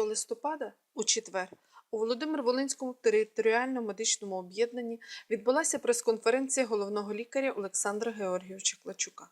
листопада у четвер у Володимир-Волинському територіальному медичному об'єднанні відбулася прес-конференція головного лікаря Олександра Георгійовича Клачука.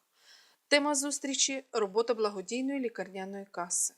Тема зустрічі робота благодійної лікарняної каси.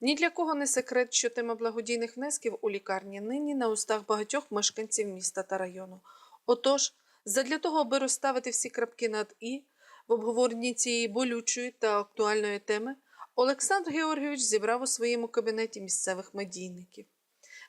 Ні для кого не секрет, що тема благодійних внесків у лікарні нині на устах багатьох мешканців міста та району. Отож, задля того, аби розставити всі крапки над і в обговоренні цієї болючої та актуальної теми, Олександр Георгійович зібрав у своєму кабінеті місцевих медійників.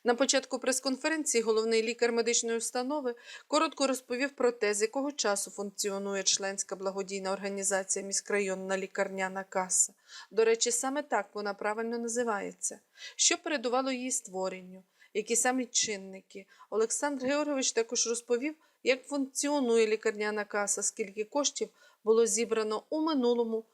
На початку прес-конференції головний лікар медичної установи коротко розповів про те, з якого часу функціонує членська благодійна організація міськрайонна лікарняна каса. До речі, саме так вона правильно називається. Що передувало її створенню? Які самі чинники? Олександр Георгійович також розповів, як функціонує лікарняна каса, скільки коштів було зібрано у минулому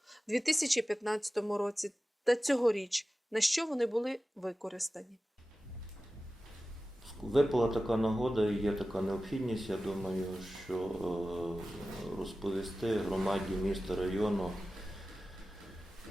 2015 році та цьогоріч, на що вони були використані. Випала така нагода і є така необхідність, я думаю, що е, розповісти громаді міста району,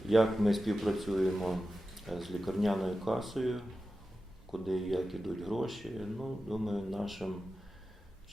як ми співпрацюємо е, з лікарняною касою, куди і як ідуть гроші. Ну, думаю, нашим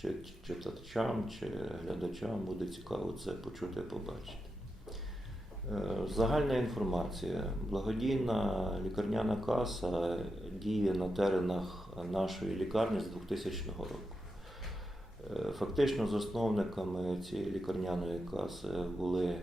чи читачам чи глядачам буде цікаво це почути, побачити. Е, Загальна інформація. Благодійна лікарняна каса діє на теренах нашої лікарні з 2000 року. Е, Фактично засновниками цієї лікарняної каси були е,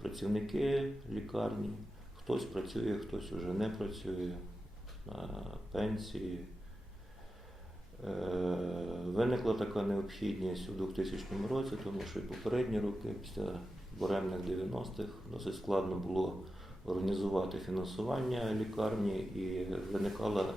працівники лікарні. Хтось працює, хтось вже не працює на пенсії. Е, Виникла така необхідність у 2000 році, тому що і попередні роки, після буремних 90-х, досить складно було організувати фінансування лікарні, і виникала,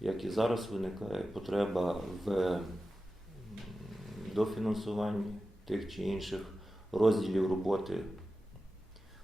як і зараз виникає, потреба в дофінансуванні тих чи інших розділів роботи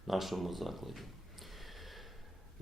в нашому закладі.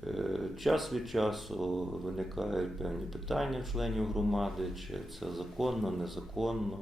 Е, Час від часу виникають певні питання членів громади, чи це законно, незаконно.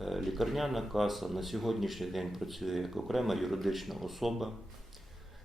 Е, Лікарняна каса на сьогоднішній день працює як окрема юридична особа.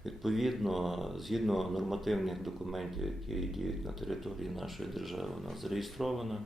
Відповідно, згідно нормативних документів, які діють на території нашої держави, вона зареєстрована.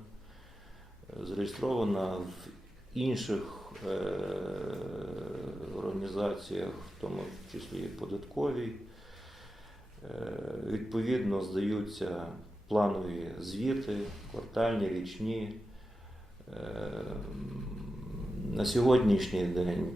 Е, Зареєстрована в інших організаціях, в тому числі і податковій. Е, Відповідно, здаються планові звіти, квартальні, річні. Е, На сьогоднішній день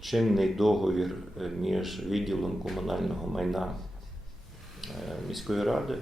чинний договір е, між відділом комунального майна міської ради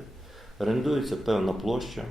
орендується певна площа.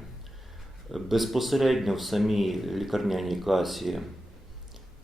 Безпосередньо в самій лікарняній касі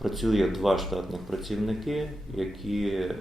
працює два штатних працівники, які е,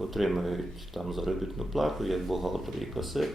отримують там заробітну плату як бухгалтер і касир.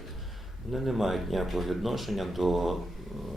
Вони не мають ніякого відношення до е,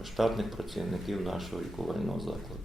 штатних працівників нашого лікувального закладу.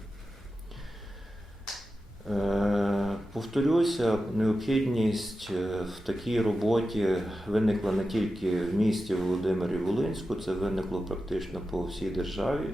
Е, Повторюся, необхідність в такій роботі виникла не тільки в місті Володимирі Волинську, це виникло практично по всій державі.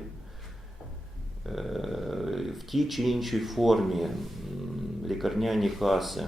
В тій чи іншій формі лікарняні каси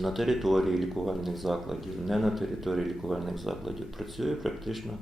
на території лікувальних закладів, не на території лікувальних закладів працює практично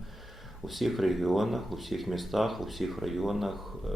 у всіх регіонах, у всіх містах, у всіх районах е,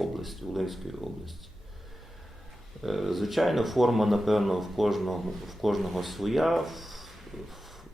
області, Волинської області. Е, Звичайно, форма, напевно, в кожного, в кожного своя,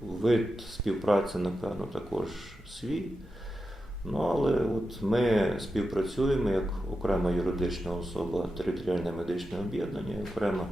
вид співпраці, напевно, також свій. Ну, але от ми співпрацюємо як окрема юридична особа територіальне медичне об'єднання, окрема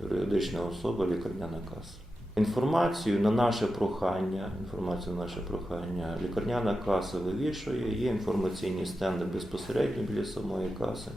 юридична особа лікарняна каса. Інформацію на наше прохання, інформацію на наше прохання, лікарняна каса вивішує, є інформаційні стенди безпосередньо біля самої каси.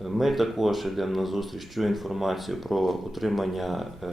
Ми також йдемо на зустріч цю інформацію про отримання е,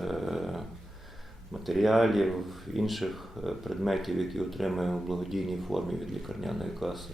матеріалів, інших е, предметів, які отримуємо в благодійній формі від лікарняної каси.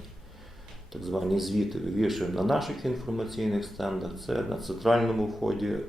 Так звані звіти вивішуємо на наших інформаційних стендах, це на центральному вході е,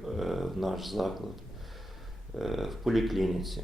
в наш заклад, е, в поліклініці.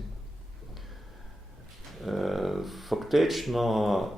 Фактично,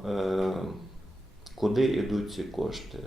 куди йдуть ці кошти?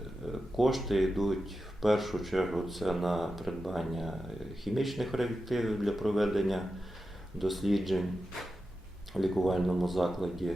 Кошти йдуть в першу чергу це на придбання хімічних реактивів для проведення досліджень в лікувальному закладі.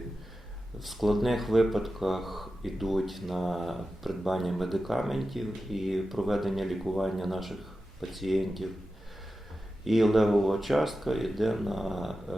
В складних випадках йдуть на придбання медикаментів і проведення лікування наших пацієнтів. І левова частка йде на е,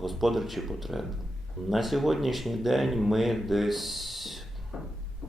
господарчі потреби. На сьогоднішній день ми десь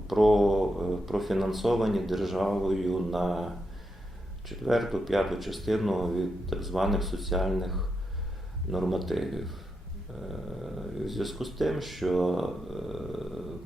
про, е, профінансовані державою на четверту, п'яту частину від так званих соціальних нормативів. Е, У зв'язку з тим, що е,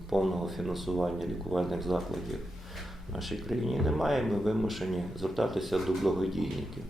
повного фінансування лікувальних закладів в нашій країні немає, ми вимушені звертатися до благодійників.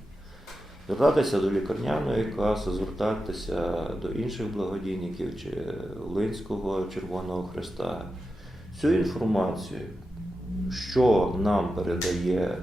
Звертатися до лікарняної каси, звертатися до інших благодійників чи Волинського Червоного Христа. Цю інформацію, що нам передає е,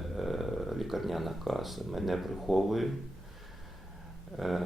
лікарняна каса, ми не приховуємо. Е,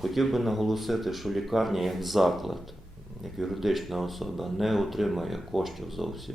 Хотів би наголосити, що лікарня як заклад, як юридична особа, не отримає коштів зовсім.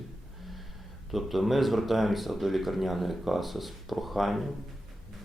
Тобто ми звертаємося до лікарняної каси з проханням,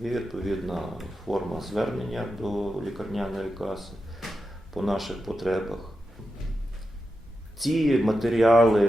і відповідна форма звернення до лікарняної каси по наших потребах. Ці матеріали,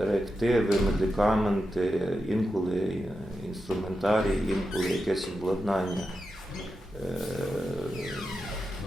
реактиви, медикаменти, інколи інструментарій, інколи якесь обладнання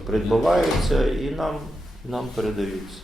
придбаваються і нам, нам передаються.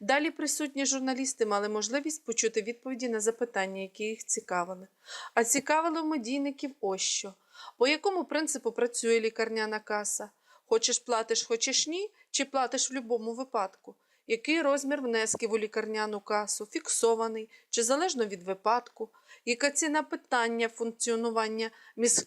Далі присутні журналісти мали можливість почути відповіді на запитання, які їх цікавили. А цікавили медійників ось що. По якому принципу працює лікарняна каса? Хочеш платиш, хочеш ні, чи платиш в будь-якому випадку? Який розмір внесків у лікарняну касу? Фіксований чи залежно від випадку? Яка ціна питання функціонування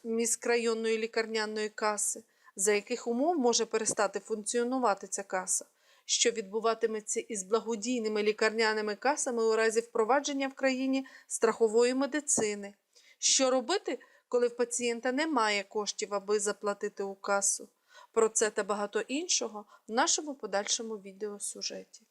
міськрайонної лікарняної каси? За яких умов може перестати функціонувати ця каса? що відбуватиметься із благодійними лікарняними касами у разі впровадження в країні страхової медицини. Що робити, коли в пацієнта немає коштів, аби заплатити у касу? Про це та багато іншого в нашому подальшому відеосюжеті.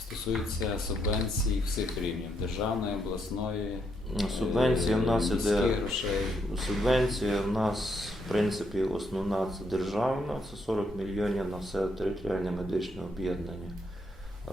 Стосується субвенцій всіх рівнів державної, обласної. Ну, Субвенція в нас е, іде- грошей. Субвенція в нас, в принципі, основна це державна, це 40 мільйонів на все територіальне медичне об'єднання.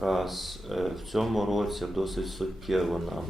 Раз Е, в цьому році досить суттєво нам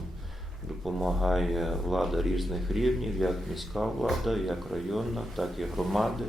допомагає влада різних рівнів, як міська влада, як районна, так і громади.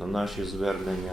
На наші звернення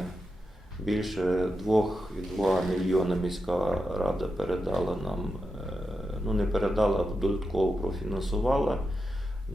більше 2,2 мільйона міська рада передала нам, е, ну не передала, а додатково профінансувала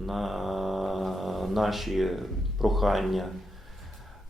на наші прохання.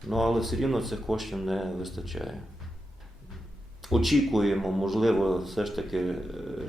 Ну, але все рівно цих коштів не вистачає. Очікуємо, можливо, все ж таки е,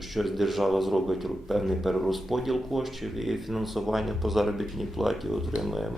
щось держава зробить певний перерозподіл коштів і фінансування по заробітній платі отримаємо.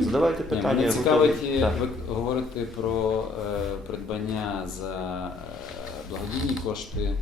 Задавайте питання. Мене цікавить, Так. ви говорите про е, придбання за е, благодійні кошти,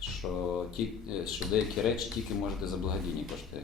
що, ті, е, що деякі речі тільки можете за благодійні кошти.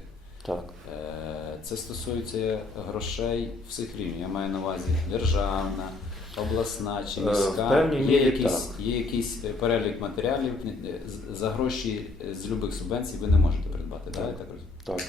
Так. Е, Це стосується грошей всіх рівнів. Я маю на увазі державна, обласна чи Е, міська. в певній є, мірі якийсь, є якийсь е, перелік матеріалів. е, з- За гроші е, з любих субвенцій ви не можете придбати. Так. Так. я так розумію? Так.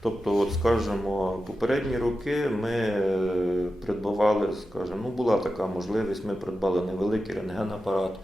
Тобто, от скажімо, попередні роки ми е, придбавали, скажімо, ну була така можливість, ми придбали невеликий рентгенапарат,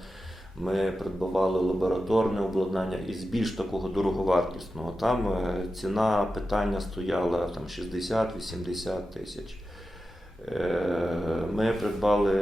ми придбавали лабораторне обладнання із більш такого дороговартісного. Там е, ціна питання стояла там 60-80 тисяч. Е, Ми придбали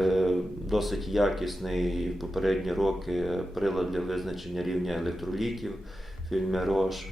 досить якісний в попередні роки прилад для визначення рівня електролітів фільмі Рош.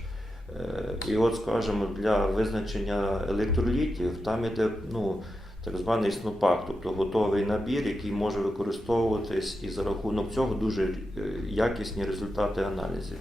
Е, І от, скажімо, для визначення електролітів там іде ну, так званий снопак, тобто готовий набір, який може використовуватись і за рахунок цього дуже е, якісні результати аналізів.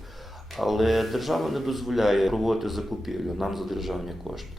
Але держава не дозволяє проводити закупівлю нам за державні кошти.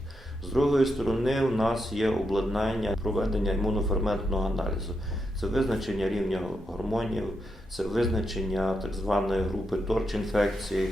З другої сторони, у нас є обладнання проведення імуноферментного аналізу. Це визначення рівня гормонів, це визначення так званої групи торч-інфекції,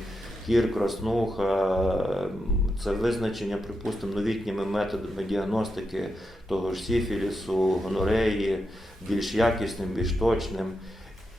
кір, краснуха, ем, це визначення, припустимо, новітніми методами діагностики того ж сіфілісу, гонореї, більш якісним, більш точним.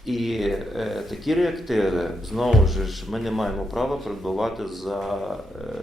І е, такі реактиви, знову ж, ми не маємо права придбавати за е,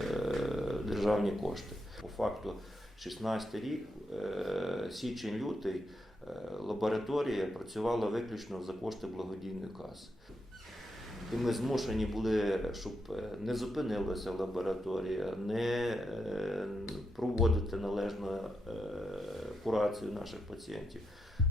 державні кошти. По факту, 16 рік, е, січень-лютий, е, лабораторія працювала виключно за кошти благодійної каси. І ми змушені були, щоб е, не зупинилася лабораторія, не е, проводити належну е, курацію наших пацієнтів,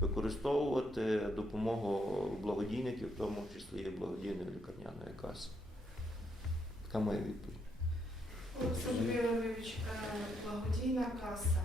використовувати допомогу благодійників, в тому числі і благодійної лікарняної каси. Така моя відповідь. Олександр Георгійович, е, благодійна каса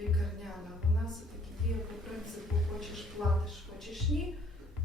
лікарняна, вона все-таки діє по принципу хочеш платиш, хочеш ні,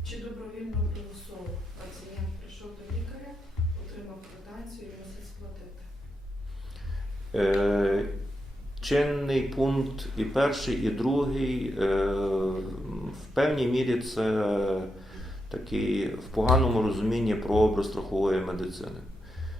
чи добровільно примусово. Пацієнт прийшов до лікаря, отримав квитанцію і мусить сплатити. Е, Чинний пункт і перший, і другий е, в певній мірі це такий в поганому розумінні прообраз страхової медицини.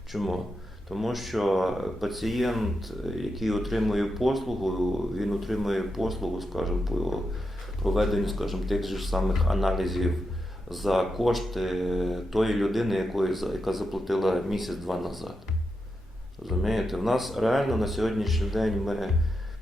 Чому? Тому що пацієнт, який отримує послугу, він отримує послугу, скажімо, по проведенню, скажімо, тих же самих аналізів за кошти тої людини, якої, яка заплатила місяць-два назад. Розумієте, в нас реально на сьогоднішній день ми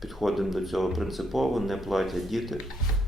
підходимо до цього принципово, не платять діти.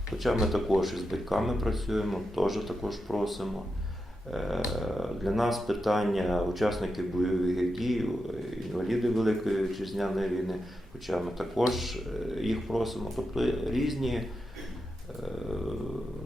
Хоча ми також із батьками працюємо, теж також просимо. Е, Для нас питання учасників бойових дій, інвалідів Великої Вітчизняної війни, хоча ми також е, їх просимо. Тобто різні,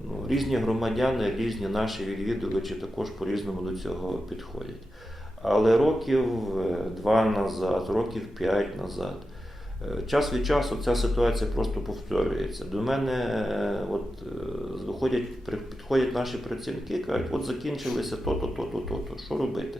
ну, різні громадяни, різні наші відвідувачі також по-різному до цього підходять. Але років е, два назад, років п'ять назад, е, час від часу ця ситуація просто повторюється. До мене е, от, е, виходять, підходять наші працівники і кажуть, от закінчилося то-то, то-то, то-то, що робити?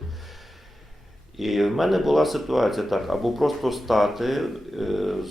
І в мене була ситуація так: або просто стати, е,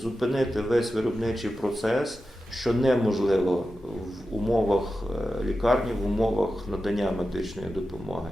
зупинити весь виробничий процес, що неможливо в умовах е, лікарні, в умовах надання медичної допомоги.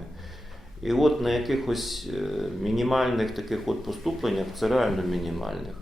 І от на якихось е, мінімальних таких от поступленнях, це реально мінімальних,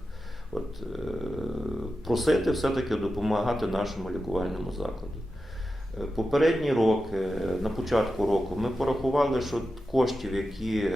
от, е, просити все-таки допомагати нашому лікувальному закладу. Попередні роки, на початку року, ми порахували, що коштів, які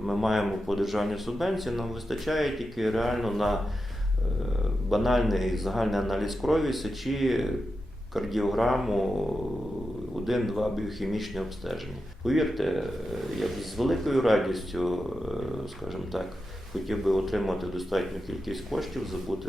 ми маємо по державній субвенції, нам вистачає тільки реально на банальний загальний аналіз крові, сечі, кардіограму, один-два біохімічні обстеження. Повірте, я б з великою радістю, е, скажімо так, хотів би отримати достатню кількість коштів, забути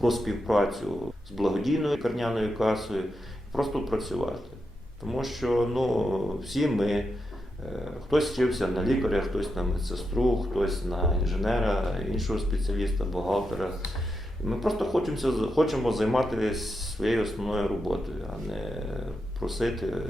про співпрацю з благодійною лікарняною касою, просто працювати. Тому що ну, всі ми, е, хтось вчився на лікаря, хтось на медсестру, хтось на інженера, іншого спеціаліста, бухгалтера. Ми просто хочемо, хочемо займатися своєю основною роботою, а не просити е,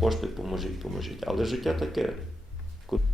кошти поможіть, поможіть. Але життя таке.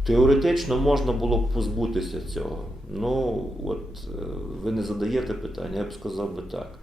Теоретично можна було б позбутися цього. Ну, от е, ви не задаєте питання, я б сказав би так.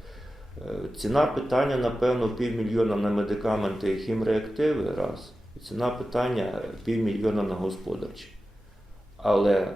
Е, Ціна питання, напевно, півмільйона на медикаменти і хімреактиви раз. Ціна питання півмільйона на господарчі. Але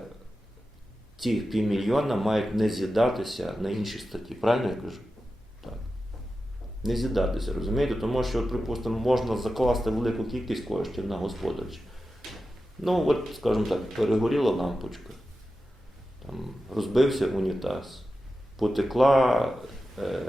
ці півмільйона мають не з'їдатися на інші статті. Правильно я кажу? Так. Не з'їдатися, розумієте? Тому що, припустимо, можна закласти велику кількість коштів на господарчі. Ну, от, скажімо так, перегоріла лампочка, там, розбився унітаз, потекла, е,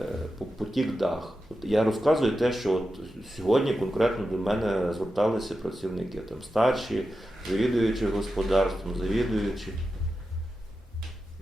потік дах. От я розказую те, що от сьогодні конкретно до мене зверталися працівники, там, старші, завідуючі господарством, завідуючі.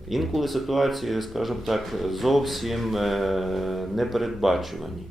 Інколи ситуації, скажімо так, зовсім е, непередбачувані.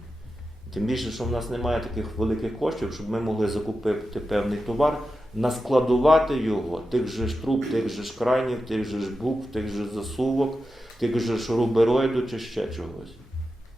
Тим більше, що в нас немає таких великих коштів, щоб ми могли закупити певний товар, наскладувати його, тих же ж труб, тих же ж кранів, тих же ж букв, тих же засувок, тих же ж рубероїду чи ще чогось.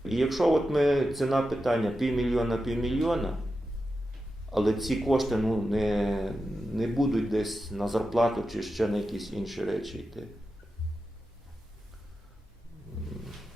І якщо от ми ціна питання півмільйона півмільйона, але ці кошти ну, не, не будуть десь на зарплату чи ще на якісь інші речі йти.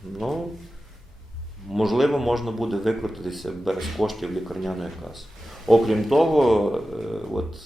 Ну, можливо, можна буде викрутитися без коштів лікарняної каси. Окрім того, е, от,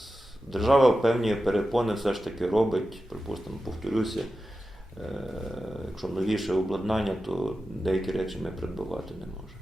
держава певні перепони все ж таки робить, припустимо, повторюся, е, якщо новіше обладнання, то деякі речі ми придбавати не можемо.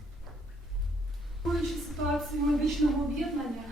Ситуацію медичного об'єднання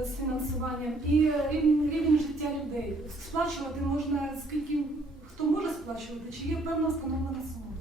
е, з фінансуванням і рівень, рівень життя людей, сплачувати можна скільки хто може сплачувати, чи є певна встановлена сума?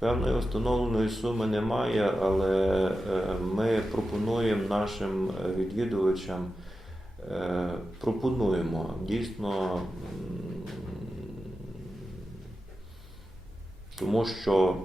Певної встановленої суми немає, але е, ми пропонуємо нашим е, відвідувачам, е, пропонуємо дійсно, тому що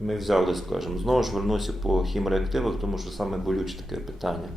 ми взяли, скажімо, знову ж вернуся по хімреактивах, тому що саме болюче таке питання.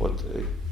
От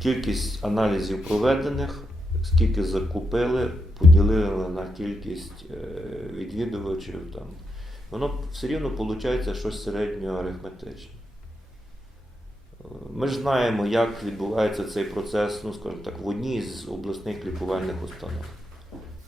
кількість аналізів проведених, скільки закупили, поділили на кількість е, відвідувачів. Там. Воно все рівно виходить щось середньоарифметичне. Ми ж знаємо, як відбувається цей процес, ну, скажімо так, в одній з обласних лікувальних установ.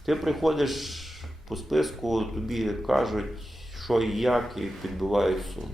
Ти приходиш по списку, тобі кажуть, що і як, і підбивають суму.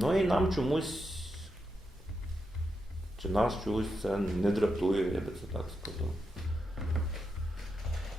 Ну і нам чомусь, чи нас чогось це не дратує, я би це так сказав.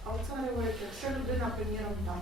А Олександр Григорович, якщо людина, приміром, там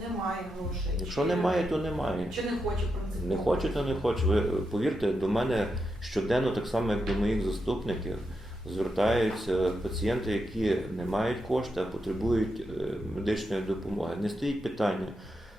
не має грошей, Якщо чи- немає, то немає. чи не хоче принципово. Не хоче, то не хоче. Ви повірте, до мене щоденно, так само як до моїх заступників, звертаються пацієнти, які не мають кошти, а потребують е, медичної допомоги. Не стоїть питання,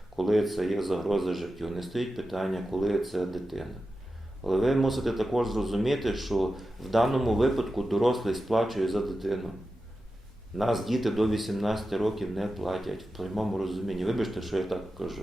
коли це є загроза життю, не стоїть питання, коли це дитина. Але ви мусите також зрозуміти, що в даному випадку дорослий сплачує за дитину. Нас діти до 18 років не платять в прямому розумінні. Вибачте, що я так кажу.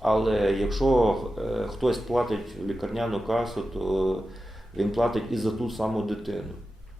Але якщо е, хтось платить в лікарняну касу, то він платить і за ту саму дитину.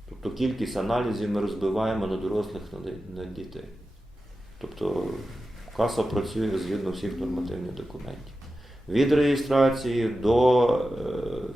Тобто кількість аналізів ми розбиваємо на дорослих на дітей. Тобто каса працює згідно всіх нормативних документів. Від реєстрації до е,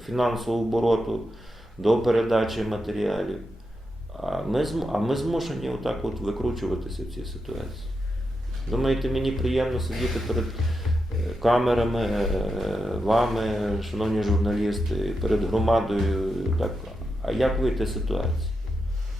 фінансового обороту, до передачі матеріалів. А ми, а ми змушені отак от викручуватися в цій ситуації. Думаєте, мені приємно сидіти перед е, камерами, е, вами, шановні журналісти, перед громадою. Так. А як вийти з ситуації?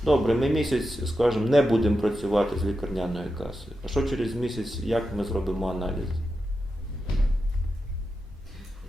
Добре, ми місяць, скажімо, не будемо працювати з лікарняною касою. А що через місяць, як ми зробимо аналіз?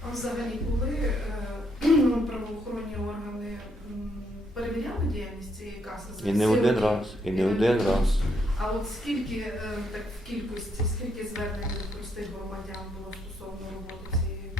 А взагалі, коли е, правоохоронні органи перевіряли діяльність цієї каси? І не один раз, і не один раз. А от скільки е, так в кількості, скільки звернень від простих громадян було стосовно роботи цієї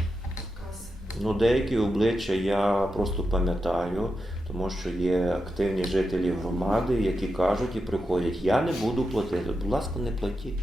каси? Ну, деякі обличчя я просто пам'ятаю, тому що є активні жителі громади, які кажуть і приходять, я не буду платити. Будь ласка, не платіть.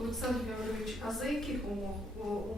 Олександр Георгійович, а за яких умов,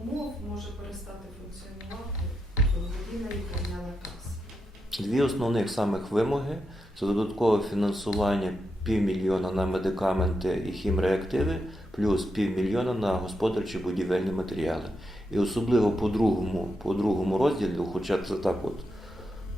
умов може перестати функціонувати благодійна лікарняна каса? Дві основних самих вимоги це додаткове фінансування півмільйона на медикаменти і хімреактиви, плюс півмільйона на господарчі будівельні матеріали. І особливо по другому, по другому розділу, хоча це так от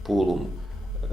пулом, е,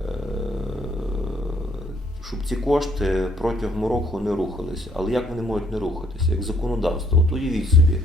щоб ці кошти протягом року не рухалися. Але як вони можуть не рухатися? Як законодавство? От уявіть собі,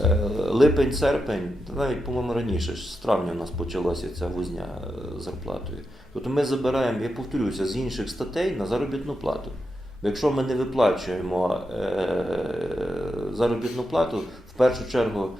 е, липень-серпень, навіть, по-моєму, раніше, з травня у нас почалася ця вузня е, зарплатою. Тобто ми забираємо, я повторюся, з інших статей на заробітну плату. Якщо ми не виплачуємо е, заробітну плату, в першу чергу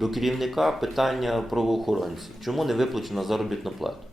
до керівника питання правоохоронців. Чому не виплачена заробітна плата?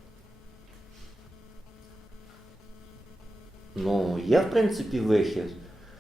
Ну, є, в принципі, вихід.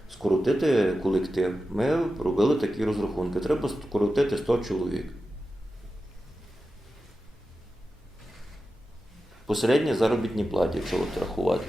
Скоротити колектив. Ми робили такі розрахунки. Треба скоротити 100 чоловік. По середній заробітній платі, якщо от рахувати.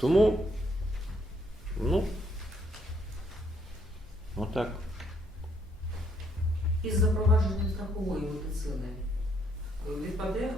Тому, ну, отак. Із запровадженням страхової медицини відпаде е,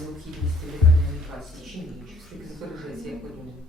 необхідність лікарняної праці чи ні? Чи збережеться, як ви думаєте?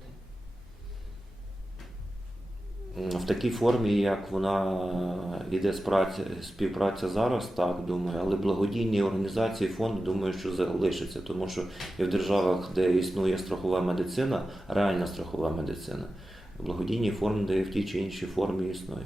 В такій формі, як вона йде співпраця, співпраця зараз, так думаю, але благодійні організації, фонди, думаю, що залишаться, тому що і в державах, де існує страхова медицина, реальна страхова медицина, благодійні фонди в тій чи іншій формі існують.